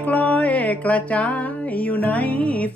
ฆลอยกระจายอยู่ใน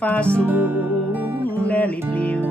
ฟ้าสูงและลิบลิว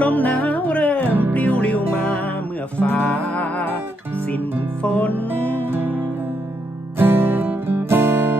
ลมหนาวเริ่มปลิวลิวมาเมื่อฟ้า สิ้นฝน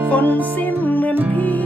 ฝนสิ้นเหมือนพี่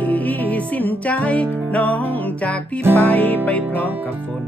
สิ้นใจน้องจากพี่ไปไปพร้อมกับฝน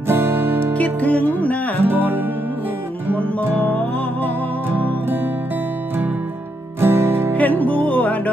คิดถึงหน้ามนมนมอ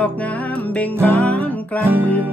อกงามเบ่งบานกลางบึง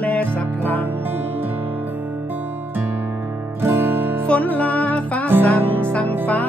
และสะพลัง ฝนลาฟ้าสั่งสั่งฟ้า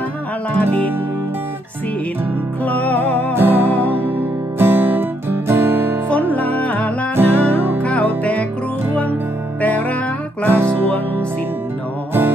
ลาดิน สิ้นคลอง ฝนลาลาหนาวข้าวแตกรวง แต่รักลาสวงสิ้นนอง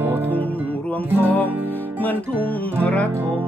โอทุ่งรวงทอง เหมือนทุ่งระทม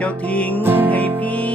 เจ้าทิ้งให้พี่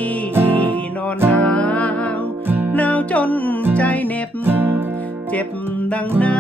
นอนหนาว หนาวจนใจเหน็บ เจ็บดังน้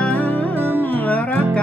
ำระก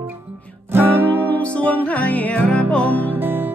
ำทำสวงให้ระบม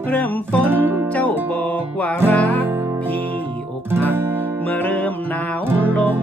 เริ่มฝนเจ้าบอกว่ารัก พี่อกหัก เมื่อเริ่มหนาวลง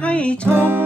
ให้ชม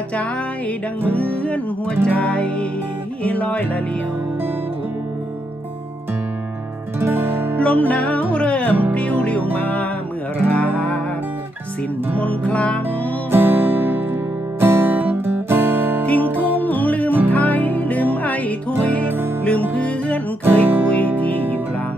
ระจายดังเหมือนหัวใจลอยละลิวลมหนาวเริ่มปลิวลิวมาเมื่อรักสิ้นมนคลัง ทิ้งทุ่งลืมไทยลืมไอ้ทุย ลืมเพื่อนเคยคุยที่อยู่หลัง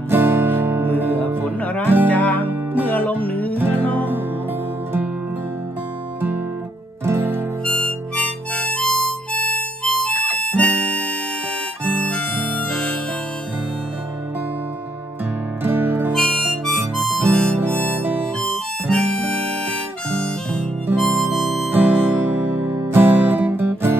เมื่อฝนรักจางเมื่อลมเหนือ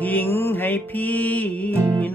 ทิ้งให้พี่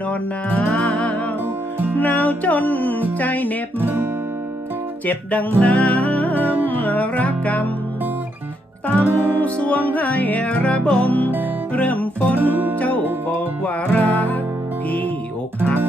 นอนหนาว หนาวจนใจเหน็บ เจ็บดังน้ำรักกำตั้งสวงให้ระบม เริ่มฝนเจ้าบอกว่ารัก พี่อกหัก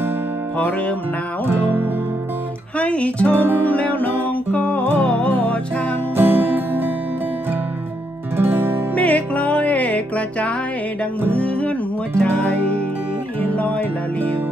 พอเริ่มหนาวลง ให้ชมแล้วน้องก็ช่าง ระจายดังเหมือนหัวใจลอยละลิว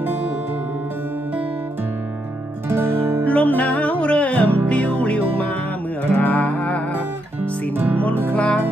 ลมหนาวเริ่มปลิวลิวมาเมื่อรักสิ้นมนคลัง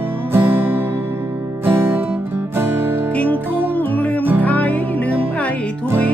ทิ้งทุ่งลืมไทยลืมไอ้ทุย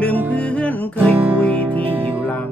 ลืมเพื่อนเคยคุยที่อยู่หลัง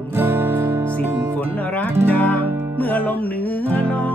สิ้นฝนรักจางเมื่อลมเหนือลอง